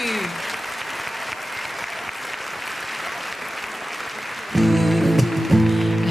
you.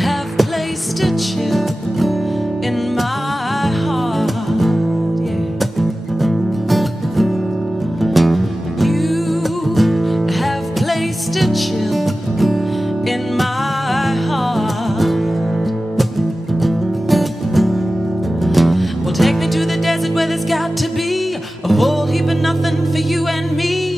Have placed a chill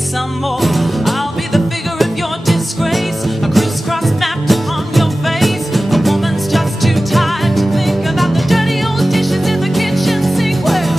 need some more. I'll be the figure of your disgrace, a crisscross mapped upon your face. A woman's just too tired to think about the dirty old dishes in the kitchen sink. Well,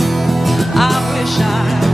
I wish I.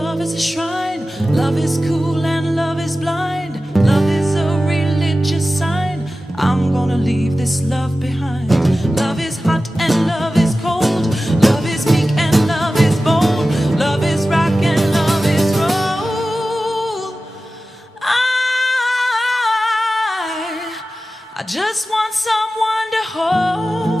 I just want someone to hold.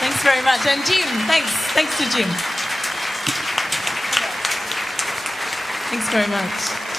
Thanks very much. And Jim, thanks. Thanks to Jim. Thanks very much.